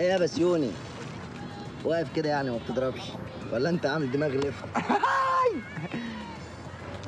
إيه يا بسيوني؟ واقف كده يعني ما بتضربش ولا انت عامل دماغ لفت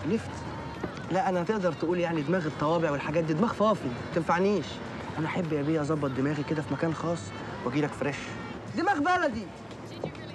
لفت؟ لا أنا تقدر تقول يعني دماغ الطوابع والحاجات دي دماغ فافي ما تنفعنيش. أنا احب يا بيه اظبط دماغي كده في مكان خاص واجي لك fresh. دماغ بلدي!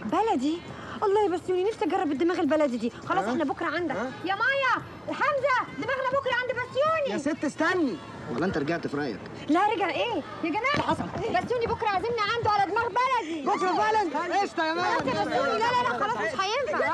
بلدي؟ الله يا بسيوني نفسي اجرب الدماغ البلدي دي. خلاص؟ إحنا بكرة عندك؟ يا مايا حمزة دماغنا بكرة عند بسيوني. يا ست استني. ولا أنت رجعت في رأيك. لا رجع. إيه؟ يا جماعة حصل. بسيوني بكرة عازمنا عنده على دماغ بلدي. بكرة بلد قشطة يا يا بسيوني؟ لا لا لا خلاص مش هينفع.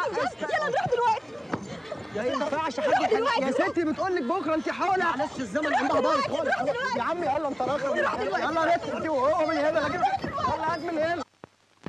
يلا نروح دلوقتي. ما ينفعش حاجة دلوقتي. يا ستي بتقول لك بكرة أنت حاولة معلش الزمن عندها بايظ خالص. يا عم يلا انت راخر يلا ريت انت وهو من هنا. يلا هات من هنا.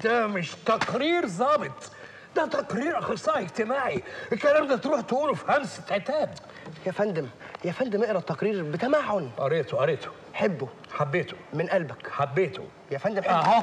ده مش تقرير ظابط. ده تقرير أخصائي اجتماعي. الكلام ده تروح تقوله في همسة عتاب. يا فندم يا فندم اقرأ التقرير بتمعن. قريته قريته. حبه. حبيته. من قلبك. حبيته. يا فندم أهو.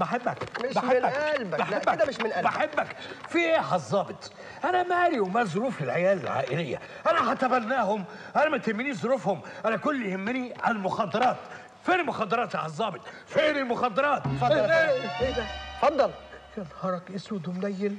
بحبك. مش بحبك. من قلبك. لا، بحبك. كده مش من قلبك. بحبك. في إيه يا الظابط أنا مالي وما ظروف العيال العائلية. أنا هتبناهم. أنا ما تهمنيش ظروفهم. أنا كل اللي يهمني المخدرات. فين المخدرات يا الظابط فين المخدرات؟ اتفضل فندم. إيه ده؟ اتفضل. يا نهارك أسود ومنيل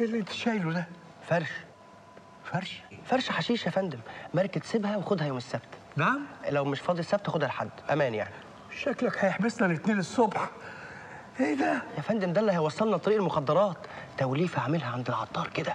إيه اللي أنت شايله ده؟ فرش. فرش؟ فرش حشيش يا فندم. ماركة سيبها وخدها يوم السبت. نعم؟ لو مش فاضي السبت خدها لحد. أمان يعني. شكلك هيحبسنا الاثنين الصبح. إيه ده؟ يا فندم ده اللي هيوصلنا لطريق المخدرات. توليفة عاملها عند العطار كده.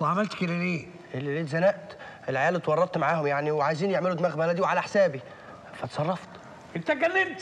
وعملت كده ليه؟ اللي ليه اتزنقت. العيال اتورطت معاهم يعني وعايزين يعملوا دماغ بلدي وعلى حسابي. فاتصرفت. أنت اتجننت.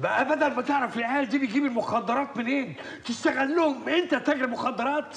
بقى بدل ما تعرف العيال دي بيجيب المخدرات منين؟ تشتغل لهم انت تاجر مخدرات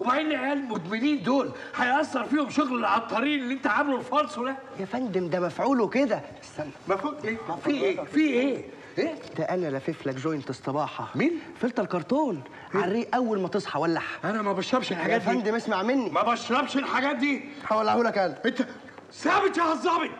وبعدين العيال المدمنين دول هيأثر فيهم شغل العطارين اللي انت عامله الفالصو ده؟ يا فندم ده مفعوله كده استنى. مفهوم إيه؟ في إيه؟ في إيه؟ إيه؟ ده أنا لافف لك joint استباحه مين؟ فلتر كرتون على الريق اول ما تصحى ولع أنا ما بشربش يا الحاجات دي. فندم اسمع مني. ما بشربش الحاجات دي. هولعه لك أنا انت ثابت يا الظابط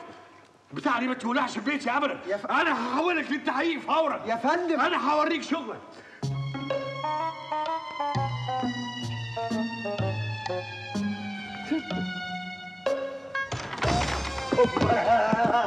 بتاع دي ما تولعش في بيتي أبدا. يا ف- أنا هحولك للتحقيق فورا. يا فندم. أنا هوريك شغلك.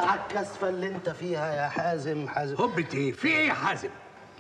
على الكسفه اللي انت فيها يا حازم حازم. هبت إيه في إيه يا حازم؟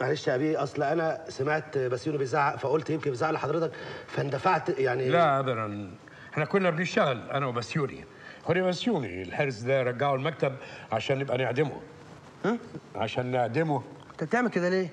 معلش يا بيه أصل أنا سمعت بسيوني بيزعق فقلت يمكن بيزعق لحضرتك فاندفعت يعني. لا ابدا. إحنا كنا بنشتغل أنا وبسيوني خدي بسيوني الحارس ده رجعه المكتب عشان نبقى نعدمه. عشان نعدمه. انت بتعمل كده ليه؟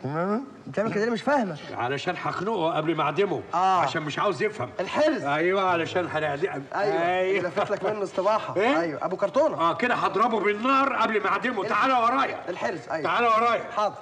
بتعمل كده ليه؟ مش فاهمك. علشان هخنقه قبل ما اعدمه آه. عشان مش عاوز يفهم. الحرز. أيوه علشان هنعدمه أيوه. لفت لك منه استباحة. إيه؟ أيوه. أبو كرتونة. آه كده هضربه بالنار قبل ما اعدمه. تعالى ورايا. الحرز أيوه. تعالى ورايا. حاضر.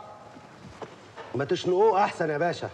ما تشنقوه أحسن يا باشا.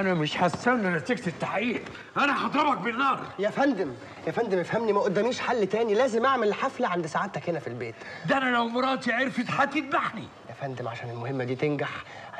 أنا مش هستنى نتيجه التحقيق. أنا هضربك بالنار. يا فندم يا فندم افهمني ما قداميش حل تاني. لازم أعمل الحفله عند سعادتك هنا في البيت. ده أنا لو مراتي عرفت هتذبحني. يا فندم عشان المهمة دي تنجح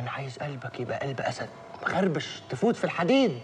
أنا عايز قلبك يبقى قلب أسد. مخربش تفوت في الحديد.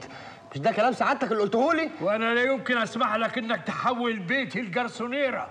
مش ده كلام سعادتك اللي قلته لي وأنا لا يمكن أسمح لك إنك تحول بيتي الجرسونيرة.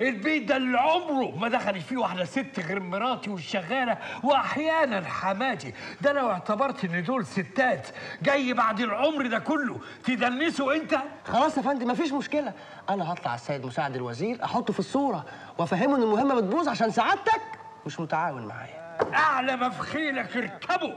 البيت ده اللي عمره ما دخلت فيه واحدة ست غير مراتي والشغالة وأحيانا حماتي. ده لو اعتبرت إن دول ستات. جاي بعد العمر ده كله تدنسه أنت؟ خلاص يا فندم مفيش مشكلة. أنا هطلع السيد مساعد الوزير أحطه في الصورة وأفهمه إن المهمة بتبوظ عشان سعادتك. مش متعاون معايا. أعلى ما في خيلك اركبه.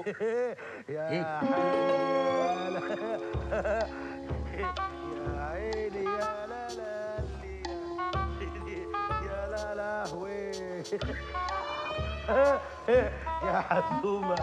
عيني يا يا حزومة.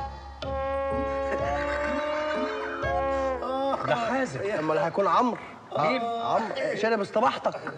ده حازم أمال هيكون عمرو. مين؟ عمرو. شارب استباحتك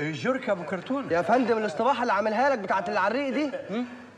جورك أبو كرتون. يا فندم الاستباحة اللي عاملها لك بتاعت العريق دي.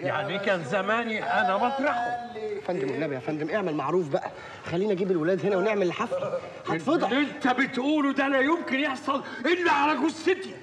يعني كان زماني أنا مطرحه. يا فندم النبي يا فندم اعمل معروف بقى. خلينا نجيب الولاد هنا ونعمل الحفله هتفضح اللي انت بتقوله ده لا يمكن يحصل إلا على جثتي.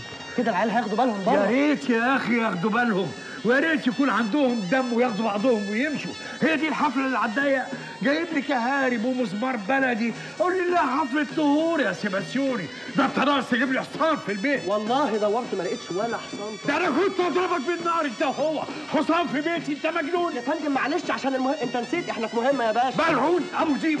كده العيال هياخدوا بالهم يا بره ريت يا أخي ياخدوا بالهم. ويا ريت يكون عندهم دم وياخدوا بعضهم ويمشوا. هي دي الحفلة اللي على الضيق جايب لي كهارب ومزمار بلدي. قول لي لا حفلة طهور يا سي بسيوني ده انت ناقص تجيب لي حصان في البيت. والله دورت ما لقيتش ولا حصان ده أنا كنت اضربك بالنار انت وهو حصان في بيتي انت مجنون. يا فندم معلش عشان المه... انت نسيت. إحنا في مهمة يا باشا. ملعون. أبو ديب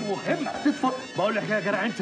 مهمة. تتفضل. بقول لك يا جدع انت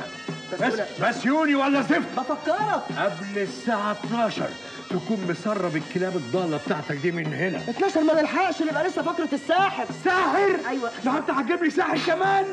بس بسيوني. ولا زفت؟ بفكرك قبل الساعة 12 تكون مسرب الكلاب الضالة بتاعتك دي من هنا. 12 ما نلحقش نبقى لسه فقرة الساحر. ساحر؟ أيوة. لو انت هتجيب لي ساحر كمان؟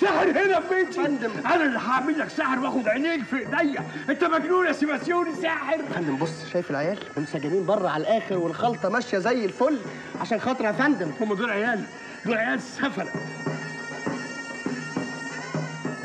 ساحر هنا في بيتي. فندم. أنا اللي هعمل لك ساحر وآخد عينيك في إيديا. أنت مجنون يا سي بسيوني ساحر. يا فندم بص شايف العيال؟ منسجمين بره على الآخر والخلطة ماشية زي الفل. عشان خاطر يا فندم. هم دول عيال دول عيال سفلة.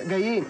جايين.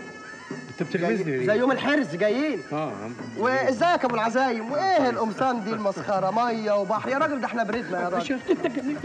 انت بتلمسني جايين. زي يوم الحرز جايين. آه وازيك يا أبو العزايم؟ وإيه القمصان دي المسخرة؟ مية وبحر. يا راجل ده إحنا بردنا يا راجل. انت جميل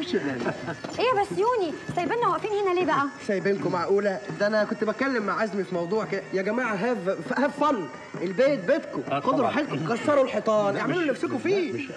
إيه يا بسيوني سايبيننا واقفين هنا ليه بقى؟ سايبينكم معقولة؟ ده أنا كنت بتكلم مع عزمي في موضوع كده. يا جماعة have have fun البيت بيتكم. آه خدوا. راحتكم كسروا الحيطان اعملوا اللي نفسكم فيه.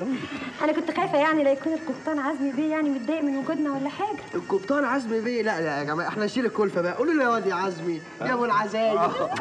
أنا كنت خايفة يعني لا يكون القبطان عزمي بيه يعني متضايق من وجودنا ولا حاجة. القبطان عزمي بيه؟ لا لا يا جماعة إحنا نشيل الكلفة بقى. قولوا له يا واد يا عزمي يا ابو العزايم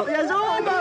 يا زوجة.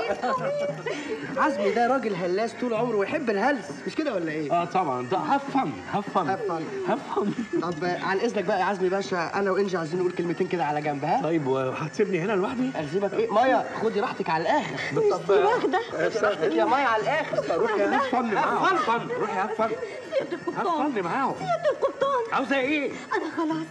عزمي ده راجل هلاس طول عمره ويحب الهلس. مش كده ولا إيه؟ آه طبعا. ده هفن هفن هفن. هفن طب عن إذنك بقى يا عزمي باشا أنا وإنجي عايزين نقول كلمتين كده على جنب ها؟ طيب وهتسيبني هنا لوحدي؟ اغزبك إيه؟ مايا خدي راحتك على الآخر. طب واخده يا مايا على الآخر. روحي هفن معاهم. هفن روحي هفن سيادة القبطان. هفن معاهم. سيادة القبطان. عاوزة إيه؟ أنا خلاص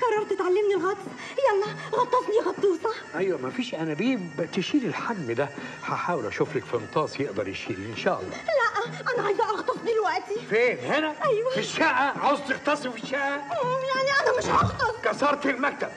قررت تعلمني الغطس. يلا غطسني غطوسة. أيوه ما فيش. انابيب تشيل الحجم ده. هحاول أشوف لك فنطاس يقدر يشيل إن شاء الله. لا أنا عايزة أغطس دلوقتي. فين؟ هنا؟ أيوة. في الشقة؟ عاوز تغطسي في الشقة؟ أمم، يعني أنا مش هغطس. كسرت المكتب.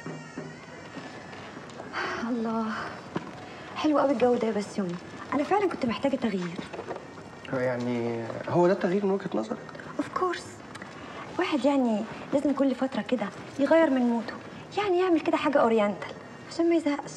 الله. حلو قوي الجو ده يا بسيوني أنا فعلا كنت محتاجة تغيير. يعني هو ده التغيير من وجهة نظرك؟ of course واحد يعني لازم كل فترة كده يغير من موده يعني يعمل كده حاجة oriental عشان ما يزهقش.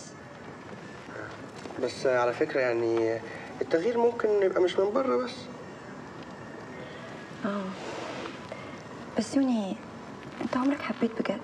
بس على فكرة يعني التغيير ممكن يبقى مش من بره بس. آه. بسيوني أنت عمرك حبيت بجد؟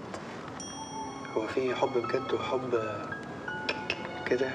هو في حب بجد وحب كده؟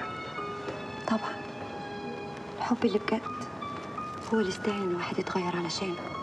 طبعا. الحب اللي بجد هو اللي يستاهل إن الواحد يتغير علشانه.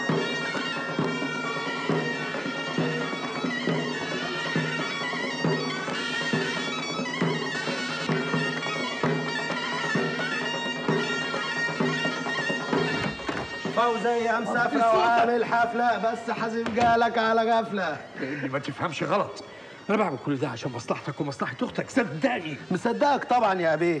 حفلة بس حازم جالك على غفلة. اللي ما تفهمش غلط. أنا بعمل كل ده عشان مصلحتك ومصلحة أختك صدقني. مصدقك طبعا يا أبيه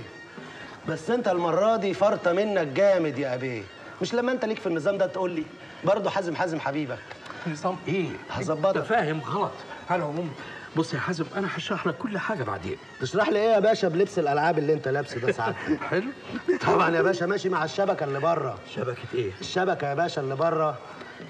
بس أنت المرة دي فرطة منك جامد يا أبيه مش لما أنت ليك في النظام ده تقول لي برضه حازم حازم حبيبك. نظام إيه؟ هظبطك. أنت فاهم غلط. على العموم بص يا حازم أنا هشرح لك كل حاجة بعدين. تشرح لي إيه يا باشا بلبس الألعاب اللي أنت لابسه ده ساعات حلو. طبعا يا باشا ماشي مع الشبكة اللي بره. شبكة إيه؟ الشبكة يا باشا اللي بره.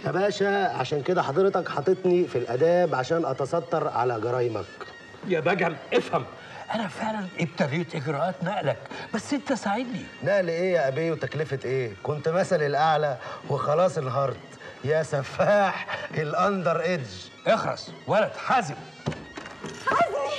يا باشا عشان كده حضرتك حاططني في الآداب عشان أتستر على جرايمك. يا بجم افهم. أنا فعلا ابتديت إجراءات نقلك بس أنت ساعدني. نقل إيه يا أبي وتكلفة إيه؟ كنت مثل الأعلى وخلاص انهارت. يا سفاح الأندر إيدج. اخرس ولد حازم. عزمي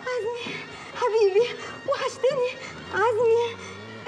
عزمي حبيبي وحشتني. عزمي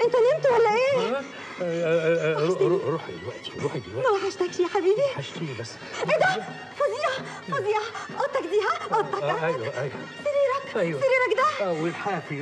أنت نمت ولا إيه؟ روحي دلوقتي روحي دلوقتي ما وحشتكش يا حبيبي وحشتيني بس إيه ده؟ فظيع فظيع اوضتك دي ها؟ اوضتك آه، ده أيوه أيوه. سريرك أيوه. ده آه، والحافي.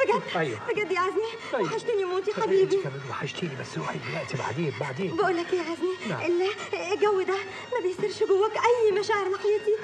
بجد؟ أيوه. بجد يا عزمي أيوه. وحشتني موت يا إنت حبيبي كمان وحشتيني بس روحي دلوقتي بعدين بعدين. بقول لك إيه يا عزمي نعم. ال- الجو ده ما بيصيرش جواك أي مشاعر ناحيتي.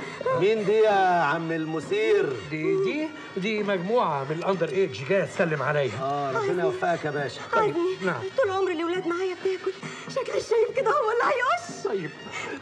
مين دي يا عم المثير دي دي دي مجموعة من الأندر ايدج جاية تسلم عليا. آه ربنا يوفقك يا باشا. عزمي نعم. طول عمري الأولاد معايا بتاكل. شكل الشايب كده هو اللي هيقش. طيب.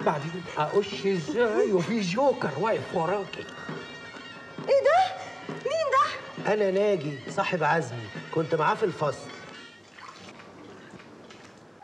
بعدين أقش إزاي؟ وفي جوكر واقف وراكي. إيه ده؟ مين ده؟ أنا ناجي صاحب عزمي. كنت معاه في الفصل.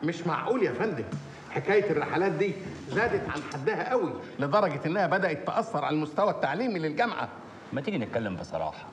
مش معقول يا فندم. حكاية الرحلات دي زادت عن حدها قوي لدرجة إنها بدأت تأثر على المستوى التعليمي للجامعة. ما تيجي نتكلم بصراحة.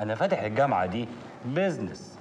أنا فاتح الجامعة دي بيزنس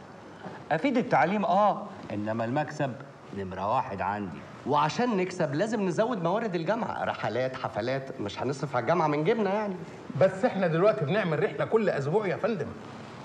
أفيد التعليم آه إنما المكسب نمرة واحد عندي. وعشان نكسب لازم نزود موارد الجامعة. رحلات حفلات مش هنصرف على الجامعة من جيبنا يعني. بس إحنا دلوقتي بنعمل رحلة كل أسبوع يا فندم.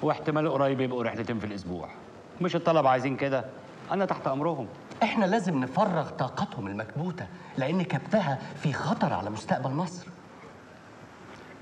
واحتمال قريب يبقوا رحلتين في الأسبوع. مش الطلبة عايزين كده. أنا تحت أمرهم. إحنا لازم نفرغ طاقتهم المكبوتة لأن كبتها في خطر على مستقبل مصر.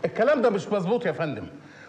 الكلام ده مش مظبوط يا فندم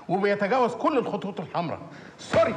وبيتجاوز كل الخطوط الحمراء. سوري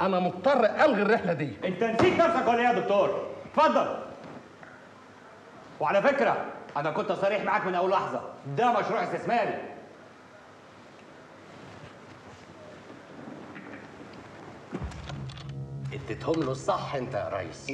أنا مضطر ألغي الرحلة دي. أنت نسيت نفسك ولا إيه يا دكتور؟ اتفضل. وعلى فكرة أنا كنت صريح معاك من أول لحظة. ده مشروع استثماري. اديتهم له الصح أنت يا ريس.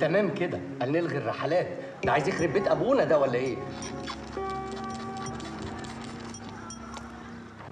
تمام كده. قال نلغي الرحلات. ده عايز يخرب بيت أبونا ده ولا إيه؟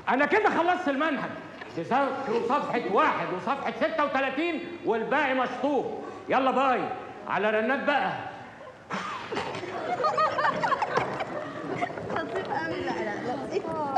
أنا كده خلصت المنهج. تذاكروا صفحة واحد وصفحة 36 والباقي مشطوب. يلا باي. على رنات بقى.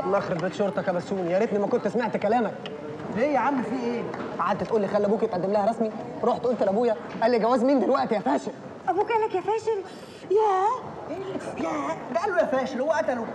الله يخرب بيت شرطك يا بسون يا ريتني ما كنت سمعت كلامك. ليه يا عم؟ في إيه؟ قعدت تقول لي خلي أبوك يتقدم لها رسمي. رحت قلت لابويا قال لي جواز مين دلوقتي يا فاشل؟ أبوك قالك يا فاشل؟ ياه. يا ده قال له يا فاشل هو قتله.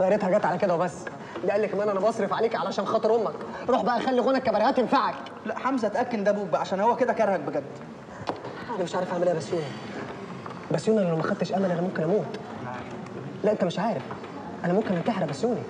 يا ريتها جت على كده وبس. ده قال لي كمان أنا بصرف عليك علشان خاطر أمك. روح بقى خلي غنى الكباريهات ينفعك لا حمزة اتأكد ده أبوك بقى عشان هو كده كرهك بجد. أنا مش عارف أعمل إيه يا بسيون بسيون أنا لو ما خدتش أمل أنا ممكن أموت. لا أنت مش عارف. أنا ممكن أنتحر يا بسيوني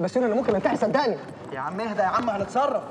بسيون أنا ممكن أنتحر صدقني. يا عم اهدى يا عم هنتصرف.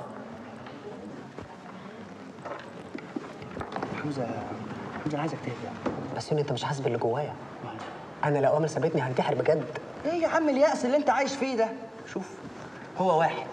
حمزة حمزة أنا عايزك تهدى. بسيون أنت مش حاسس باللي جوايا؟ أنا لو أمل سابتني هنتحر بجد. إيه يا عم اليأس اللي أنت عايش فيه ده؟ شوف هو واحد.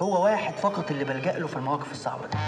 هو واحد فقط اللي بلجأ له في المواقف الصعبة دي.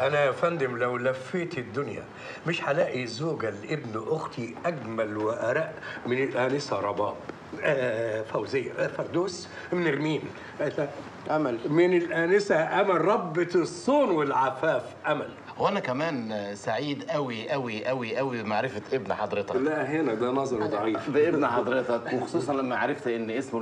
أنا يا فندم لو لفيت الدنيا مش هلاقي زوجة لابن أختي أجمل وأرق من الآنسة رباب. آه فوزية. آه فردوس من رمين آه أمل. من الآنسة أمل. ربة الصون والعفاف أمل. وأنا كمان سعيد قوي قوي قوي قوي بمعرفة ابن حضرتك. لا هنا ده نظر ضعيف. بابن حضرتك وخصوصا لما عرفت إن اسمه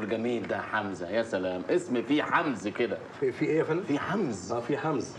الجميل ده حمزة. يا سلام اسم فيه حمز كده. في, في إيه يا فندم؟ في حمز. آه في حمز.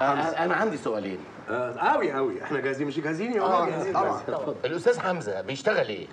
أنا أنا عندي سؤالين. آه قوي قوي إحنا جاهزين مش جاهزين يا جاهزين. جاهزين. الأستاذ حمزة بيشتغل إيه؟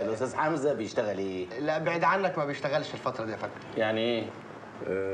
الأستاذ حمزة بيشتغل إيه؟ لا بعيد عنك ما بيشتغلش الفترة دي يا فندم. يعني إيه؟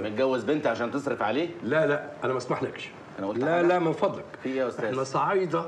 متجوز بنت عشان تصرف عليه؟ لا لا أنا ما أسمحلكش. أنا قلت لا؟ لا من فضلك في إيه يا أستاذ؟ إحنا صعايده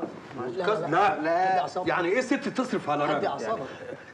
لا لا, لا. يعني إيه ست تصرف على راجل اعصابك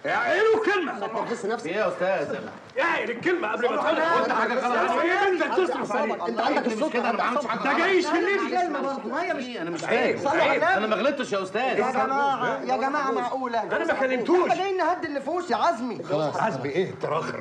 اعقلوا كلمه تحس في نفسك إيه يا أستاذ اعقل الكلمة قبل ما تقول قلت حاجة غلط يعني إيه انت تصرف عليه انت عندك مش الصوت كده أنا ما عملتش حاجة ده جاي يشيلني كلمه برضه هي مش أنا مش فاهم عيب. أنا ما غلطتش يا أستاذ يا جماعة يا جماعة معقوله أنا ما كلمتوش إحنا جايين نهدي النفوس يا عزمي حسبي إيه التراخر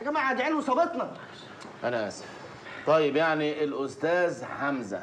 يا جماعة ادعي له صابتنا أنا اسف طيب يعني الأستاذ حمزة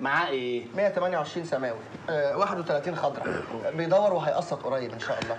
معاه إيه؟ 128 سماوي. آه 31 خضراء بيدور وهيقسط قريب إن شاء الله.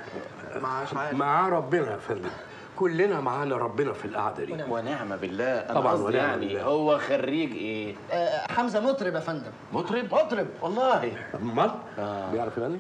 معاش عارف. معاه ربنا يا فندم كلنا معانا ربنا في القعدة دي. ونعم. بالله. أنا طبعاً ونعم يعني بالله. هو خريج إيه؟ آه حمزة مطرب يا فندم. مطرب؟ مطرب. والله. أمال؟ بيعرف يغني؟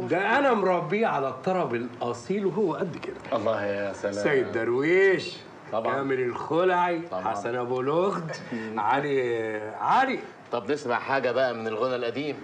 ده أنا مربيه على الطرب الأصيل وهو قد كده. الله يا سلام. سيد درويش. طبعاً. كامل الخلعي طبعاً. حسن أبو لغد علي علي طب نسمع حاجة بقى من الغنى القديم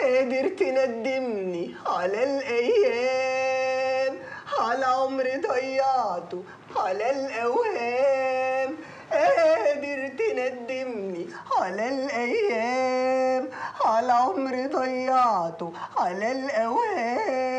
قادر تندمني على الأيام على عمري ضيعته على الأوهام قادر تندمني على الأيام على عمري ضيعته على الأوهام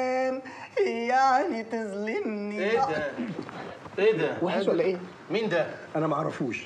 يعني تظلمني إيه ده؟ إيه ده؟ وحش ولا إيه؟ مين ده؟ أنا ما أعرفوش.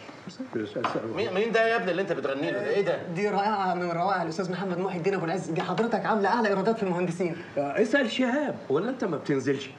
مين مين ده يا ابني اللي أنت بتغني له ده؟ إيه ده؟ دي رائعه من روائع الأستاذ محمد محي الدين أبو العز. دي حضرتك عاملة أعلى إيرادات في المهندسين. اسأل شهاب. ولا أنت ما بتنزلش؟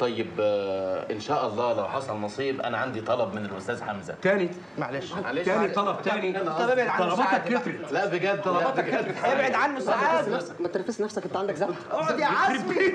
طيب آه إن شاء الله لو حصل نصيب أنا عندي طلب من الأستاذ حمزة. تاني معلش. معلش. تاني طلب تاني. طب ابعد عنه طلباتك. كترت لا بجد. طلباتك كترت. ابعد عنه نفسك ما تنرفز نفسك انت عندك زهق اقعد يا عزمي.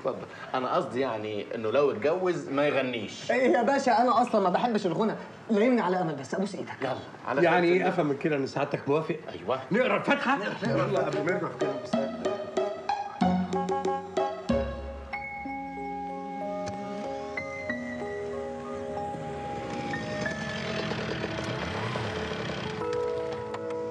اتفضل. أنا قصدي يعني إنه لو اتجوز ما يغنيش. إيه يا باشا أنا أصلا ما بحبش الغنى. لعيني على أمل بس أبوس إيدك. يلا. على يعني. إيه أفهم من كده إن سعادتك موافق؟ أيوه. نقرأ الفاتحة؟ يلا قبل ما نروح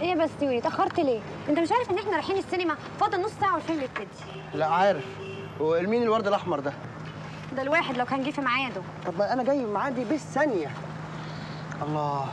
إيه بس يوري اتأخرت ليه؟ انت مش عارف ان إحنا رايحين السينما فاضل نص ساعة والفيلم يبتدي. لا عارف. والمين الورد الأحمر ده؟ ده الواحد لو كان جه في ميعاده. طب ما أنا جاي معادي بالثانيه الله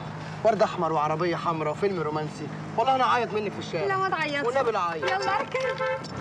ورد أحمر وعربية حمراء وفيلم رومانسي. والله أنا اعيط منك في الشارع. لا ما تعيطش. والنبي لا اعيط يلا اركب.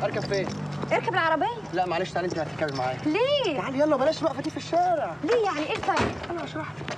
اركب فين؟ اركب العربية. لا معلش تعالي انت هتركبي معايا. ليه؟ تعالي يلا بلاش الوقفة دي في الشارع. ليه يعني؟ إيه الفرق أنا اشرح لك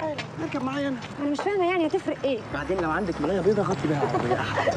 تعالي اركب معايا أنا. أنا مش فاهمة يعني هتفرق إيه؟ بعدين لو عندك ملايه بيضة غطي بيها العربيه أحلى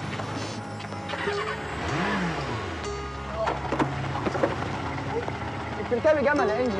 بتركبي جمل يا إنجي.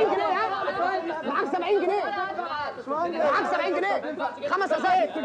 70 جنيه ها معاك 70 جنيه. معاك 70 جنيه. خمس تذاكر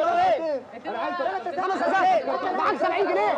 خمس تذاكر معاك 70 جنيه.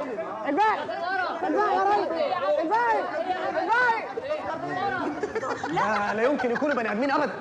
الباقي. الباقي يا ريس الباقي. الباقي. لا. لا يمكن يكونوا بني آدمين ابدا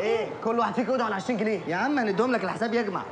إيه؟ كل واحد فيكم يقعد على 20 جنيه. يا عم هنديهم لك الحساب يجمع.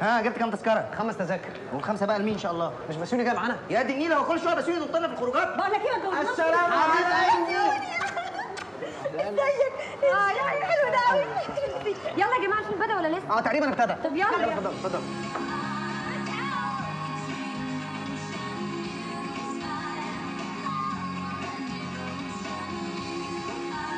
ها جبت كام تذكرة؟ خمس تذاكر. والخمسة بقى لمين إن شاء الله؟ مش بسيوني جاي معانا. يا دي النيله هو كل شوية بسيوني ينط لنا في الخروجات. بقول لك إيه السلام عليكم. ازيك آه يا حلو ده قوي يلا يا جماعة الفيلم بدأ ولا لسه؟ آه تقريبا ابتدى. طب يلا. اتفضل اتفضل.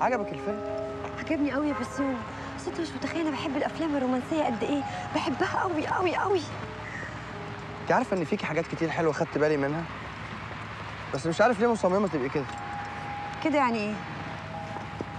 عجبك الفيلم؟ عجبني قوي يا بسيوني بس انت مش متخيل أنا بحب الأفلام الرومانسية قد إيه. بحبها قوي قوي قوي. انت عارفة إن فيكي حاجات كتير حلوة خدت بالي منها؟ بس مش عارف ليه مصممة تبقي كده. كده يعني إيه؟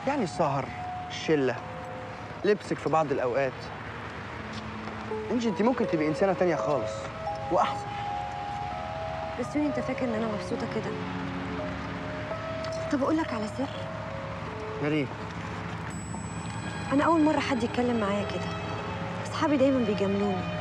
يعني السهر الشله لبسك في بعض الأوقات. انجي انت ممكن تبقي إنسانة تانية خالص وأحسن. بسيوني انت فاكر إن أنا مبسوطة كده؟ طب أقول لك على سر. يا ريت. أنا أول مرة حد يتكلم معايا كده. أصحابي دايما بيجاملوني.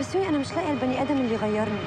بس يوني أنا مش لاقية البني آدم اللي يغيرني.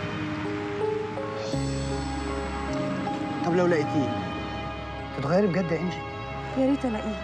طب لو لقيتيه تتغيري بجد يا إنجي؟ يا ريت ألاقيه.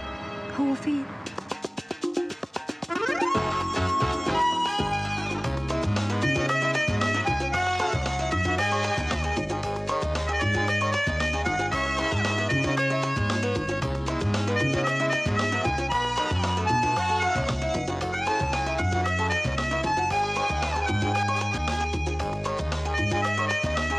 هو فين؟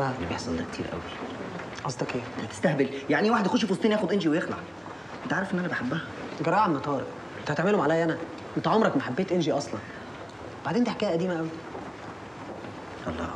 ها. اللي بيحصل ده كتير قوي. قصدك إيه؟ انت هتستهبل يعني إيه واحد يخش في وسطنا ياخد إنجي ويخلع. أنت عارف إن أنا بحبها. جراء يا عم طارق. أنت هتعملهم عليا أنا؟ أنت عمرك ما حبيت إنجي أصلا. بعدين دي حكاية قديمة قوي. الله.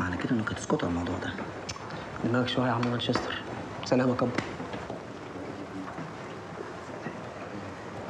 معنى كده انك هتسكت على الموضوع ده. دماغك شوية يا عم مانشستر. سلامك ابا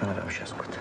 أنا بقى مش هسكت.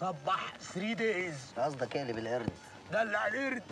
صبح 3 دايز. قصدك اقلب القرد دلع القرد.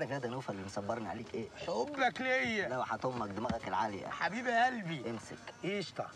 عارف يا ده نوفل اللي مصبرني عليك إيه؟ حبك ليا. لا وحتمك دماغك العالية. حبيب قلبي. امسك. قشطة.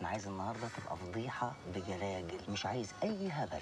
أنا عايز النهارده تبقى فضيحة بجلاجل مش عايز أي هبل.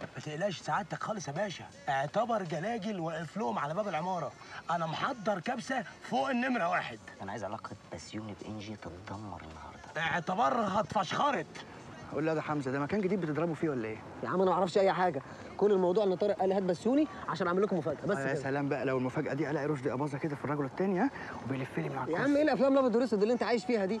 ما تقلقش سعادتك خالص يا باشا. اعتبر جلاجل واقف لهم على باب العمارة. أنا محضر كبسة فوق النمرة واحد. أنا عايز علاقة بسيوني بانجي تتدمر النهارده. اعتبرها اتفشخرت. قول له ده حمزة ده مكان جديد بتضربوا فيه ولا إيه؟ يا عم أنا ما أعرفش أي حاجة. كل الموضوع ان طارق قال هات بسيوني عشان اعمل لكم مفاجأة. بس آه يا سلام بقى لو المفاجأة دي الاقي رشدي أباظة كده في الرجل التاني ها وبيلف لي مع يا عم إيه الافلام الابيض والاسود اللي انت عايش فيها دي؟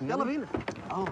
يلا بينا. اهو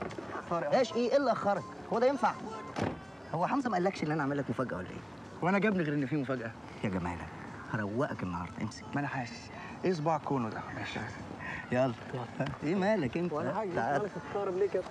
طارق. إيش إيه إيه اللي أخرك؟ هو ده ينفع؟ هو حمزة ما قالكش إن أنا أعمل لك مفاجأة ولا إيه؟ وأنا جابني غير إن في مفاجأة. يا جمالك هروقك النهارده امسك. ما أنا حاسس. إيه صباع كونه ده؟ ماشي. يلا. إيه مالك أنت؟ ولا حاجة. تعال. تستغرب ليه كده؟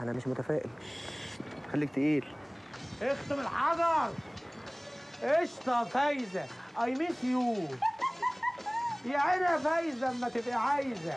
أنا مش متفائل. خليك تقيل. اختم الحجر. قشطة فايزة. اي ميس يو يا عيني يا فايزة أما تبقي عايزة.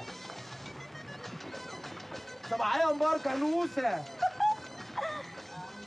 صباحيه مباركه نوسه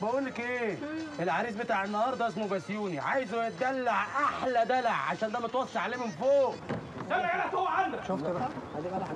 بقول لك إيه؟ العريس بتاع النهارده اسمه بسيوني عايزه يتدلع أحلى دلع عشان ده متوصي عليه من فوق. استنى يا هو عندك. شفت بقى؟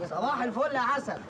صباح الفل يا عسل.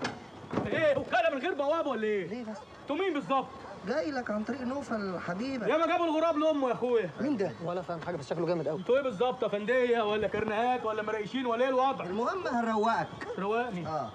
إيه وكالة من غير بوابة ولا إيه؟ ليه بس؟ أنتوا مين بالظبط؟ جاي لك عن طريق نوفل حبيبك ياما جابوا الغراب لأمه يا اخويا مين ده؟ ولا فاهم حاجة بس شكله جامد قوي أنتوا إيه بالظبط يا أفندية؟ ولا كرنيهات ولا مريشين؟ ولا إيه الوضع؟ المهم هنروقك روقني. آه.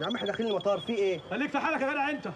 يا عم إحنا داخلين المطار في إيه؟ خليك في حالك يا جدع أنت.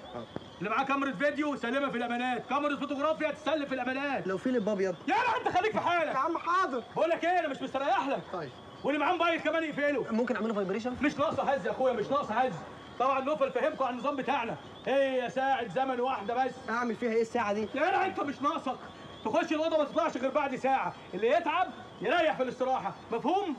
اللي معاه كاميرا فيديو سلمها في الأمانات. كاميرا فوتوغرافيا تسلم في الأمانات. لو في لب أبيض. يا جدع أنت خليك في حالك. يا عم حاضر. بقول لك إيه أنا مش مستريح لك. طيب. واللي معاه موبايل كمان يقفله ممكن أعمله vibration مش ناقصة هز يا أخويا مش ناقصة هز. طبعا نوفل فهمكم على النظام بتاعنا. هي ساعة زمن واحدة بس. أعمل فيها إيه الساعة دي؟ يا أنت مش ناقصك. تخش الأوضة ما تطلعش غير بعد ساعة. اللي يتعب يريح في الاستراحة. مفهوم؟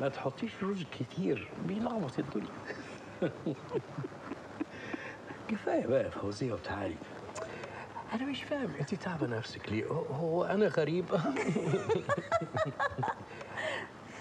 ما تحطيش رز كتير. بيلخبط الدنيا. كفاية بقى يا فوزية وتعالي أنا مش فاهم. أنت تعبه نفسك ليه؟ هو- هو أنا غريب.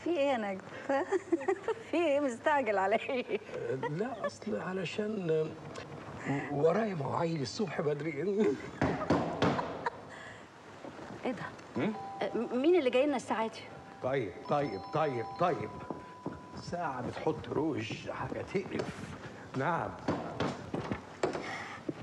في إيه يا نجد؟ في إيه مستعجل على إيه؟ لا أصل علشان ورايا مواعيد الصبح بدري إيه ده؟ مين اللي جاي لنا الساعة دي؟ طيب طيب طيب طيب ساعة بتحط روج حاجة تقرف نعم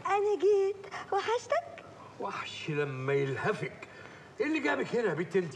أنا جيت وحشتك؟ وحش لما يلهفك إيه اللي جابك هنا يا بنت انت؟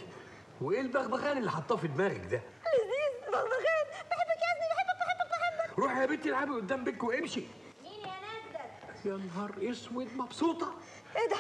وايه البغبغان اللي حطاه في دماغك ده؟ لذيذ بغبغان بحبك يا ابني بحبك بحبك بحبك روحي يا بنتي العبي قدام بيتك وامشي مين يا نجدة؟ يا نهار اسود مبسوطة إيه ده؟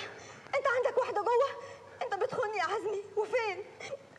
انت عندك واحدة جوه؟ انت بتخوني يا عزمي وفين؟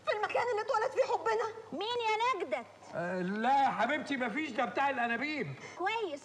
في المكان اللي اتولد فيه حبنا مين يا نجدة؟ آه لا يا حبيبتي مفيش ده بتاع الأنابيب كويس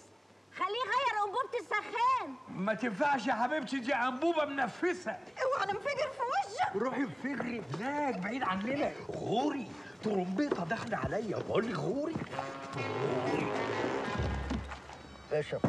خليه يغير انبوبة السخان. ما تنفعش يا حبيبتي دي انبوبة منفسة. اوعى ننفجر في وشك. روحي انفجري هناك بعيد عننا. غوري ترمبيطه داخلة عليا. بقول لك غوري اشرب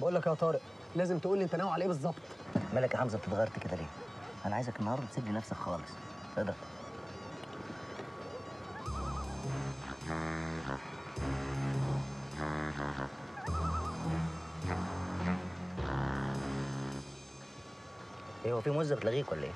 بقول لك يا طارق لازم تقول لي انت ناوي على إيه بالظبط. مالك يا حمزة اتغيرت كده ليه؟ أنا عايزك النهارده تسيب لي نفسك خالص. أقدر إيه هو في موزة بتلغيك ولا إيه؟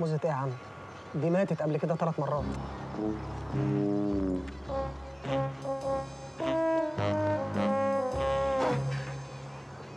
مزة إيه يا عم دي ماتت قبل كده ثلاث مرات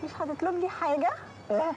مش هتطلب لي حاجة؟ إيه؟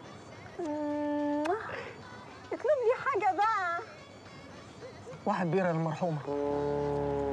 اطلب لي حاجة بقى واحد بيرة للمرحومة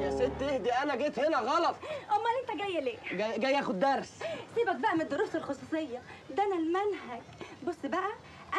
يا ست اهدي أنا جيت هنا غلط أمال أنت جاي ليه؟ جاي, جاي آخد درس سيبك بقى من الدروس الخصوصية ده أنا المنهج بص بقى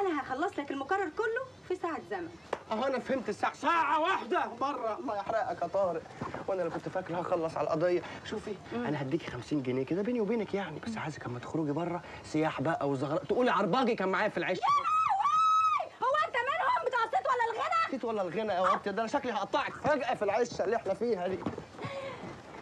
أنا هخلص لك المقرر كله في ساعة زمن. أهو أنا فهمت الساعة. ساعة واحدة. بره الله يحرقك يا طارق. وأنا اللي كنت فاكر هخلص على القضية. شوفي أنا هديكي 50 جنيه كده بيني وبينك يعني. بس عايزك أما تخرجي بره سياح بقى وزغرات تقولي عرباجي كان معايا في العيش. الصيت ولا الغنى؟ ولا الغنى يا وقت ده أنا شكلي هقطعك فجأة في العشه اللي إحنا فيها دي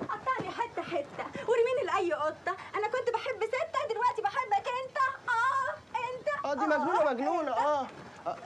قطعني حتة حتة ورميني لأي قطة أنا كنت بحب ستة دلوقتي بحبك أنت آه أنت آه دي مجنونه مجنونه آه.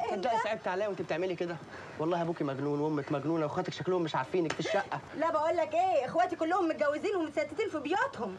تصدقي صعبت عليا وأنت بتعملي كده؟ والله أبوكي مجنون وأمك مجنونة وأخواتك شكلهم مش عارفينك في الشقة. لا بقول لك إيه إخواتي كلهم متجوزين ومتستتين في بيوتهم.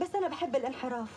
بس أنا بحب الانحراف.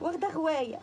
واخدة هواية.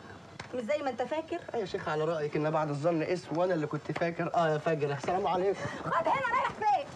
مش زي ما أنت فاكر؟ يا شيخ على رأيك إن بعد الظن اسم وأنا اللي كنت فاكر. آه يا فجر السلام عليكم. خد هنا رايح فين؟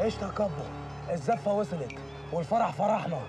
إيش تكبر. الزفة وصلت والفرح فرحنا.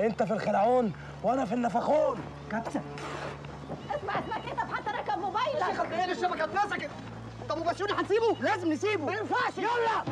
أنت في الخلعون وأنا في النفخون. كابتن اسمع اسمع كده حتى موبايلك شيخ إيه الشبكه اتمسكت طب وبسيوني هنسيبه؟ لازم نسيبه. ما ينفعش. يلا.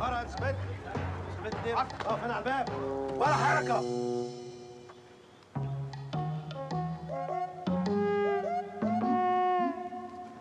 ورا اثبت اثبت دي اقف هنا على الباب ولا حركه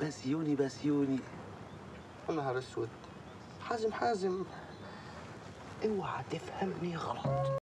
بسيوني بسيوني يا نهار أسود. حازم حازم. اوعى تفهمني غلط.